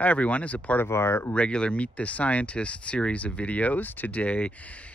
Hi everyone, as a part of our regular Meet the Scientist series of videos, today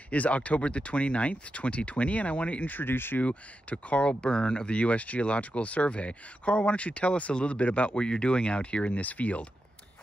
is October the 29th, 2020, and I want to introduce you to Carl Bern of the U.S. Geological Survey. Carl, why don't you tell us a little bit about what you're doing out here in this field?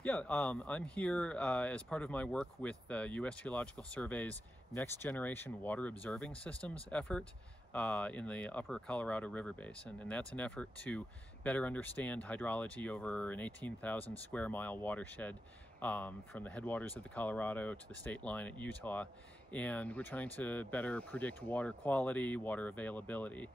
Yeah, um, I'm here uh, as part of my work with the U.S. Geological Survey's Next Generation Water Observing Systems effort uh, in the upper Colorado River Basin. And that's an effort to better understand hydrology over an 18,000 square mile watershed um, from the headwaters of the Colorado to the state line at Utah. And we're trying to better predict water quality, water availability.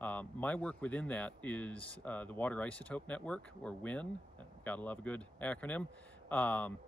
Um, my work within that is uh, the Water Isotope Network, or WIN. Gotta love a good acronym. Um,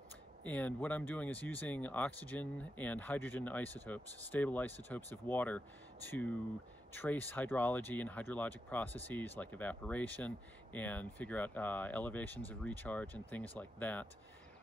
and what I'm doing is using oxygen and hydrogen isotopes, stable isotopes of water, to trace hydrology and hydrologic processes like evaporation and figure out uh, elevations of recharge and things like that.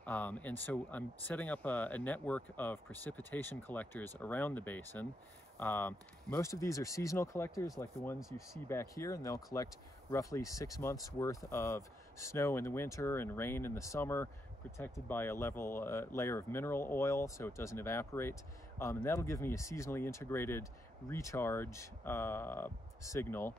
Um, and so I'm setting up a, a, network of precipitation collectors around the basin. Um, most of these are seasonal collectors like the ones you see back here and they'll collect roughly six months worth of snow in the winter and rain in the summer protected by a level uh, layer of mineral oil so it doesn't evaporate. Um, and that'll give me a seasonally integrated recharge uh, signal.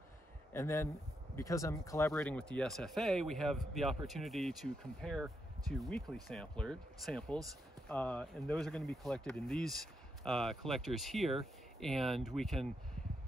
And then because I'm collaborating with the SFA, we have the opportunity to compare to weekly sampler, samples, uh, and those are going to be collected in these uh, collectors here, and we can,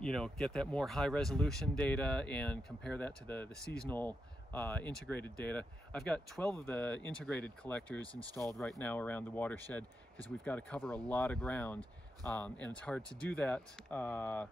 you know, get that more high resolution data and compare that to the, the seasonal uh, integrated data. I've got 12 of the integrated collectors installed right now around the watershed because we've got to cover a lot of ground um, and it's hard to do that, uh,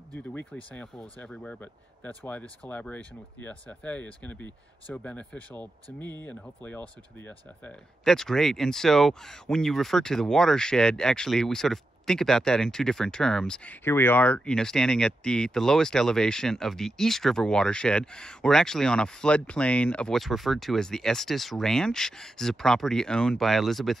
do the weekly samples everywhere, but that's why this collaboration with the SFA is going to be so beneficial to me and hopefully also to the SFA. That's great. And so when you refer to the watershed, actually, we sort of think about that in two different terms. Here we are, you know, standing at the, the lowest elevation of the East River watershed. We're actually on a floodplain of what's referred to as the Estes Ranch. This is a property owned by Elizabeth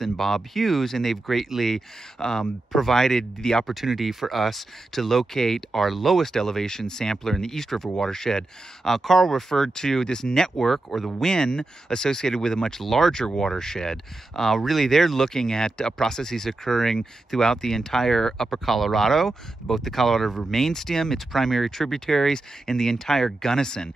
and Bob Hughes, and they've greatly um, provided the opportunity for us to locate our lowest elevation sampler in the East River watershed. Uh, Carl referred to this network or the WIN associated with a much larger watershed. Uh, really, they're looking at uh, processes occurring throughout the entire entire upper Colorado, both the Colorado River main stem, its primary tributaries, and the entire Gunnison.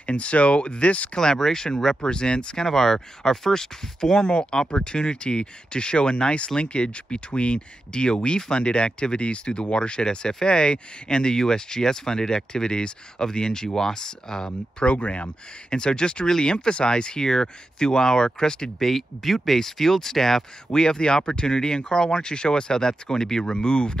And so this collaboration represents kind of our, our first formal opportunity to show a nice linkage between DOE funded activities through the Watershed SFA and the USGS funded activities of the NGWOS um, program. And so just to really emphasize here through our Crested Butte based field staff, we have the opportunity, and Carl, why don't you show us how that's going to be removed moved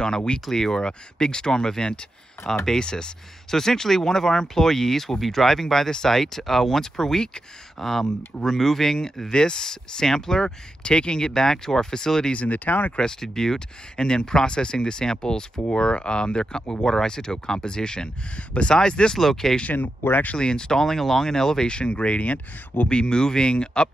on a weekly or a big storm event uh, basis. So essentially, one of our employees will be driving by the site uh, once per week, um, removing this sampler, taking it back to our facilities in the town of Crested Butte, and then processing the samples for um, their water isotope composition. Besides this location, we're actually installing along an elevation gradient. We'll be moving up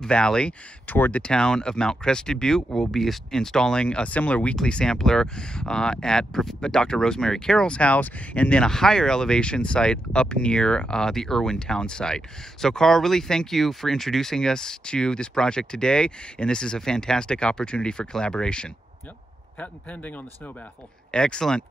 valley toward the town of Mount Crested Butte. We'll be installing a similar weekly sampler uh, at Dr. Rosemary Carroll's house and then a higher elevation site up near uh, the Irwin Town site. So Carl, really thank you for introducing us to this project today, and this is a fantastic opportunity for collaboration. Yep, patent pending on the snow baffle. Excellent.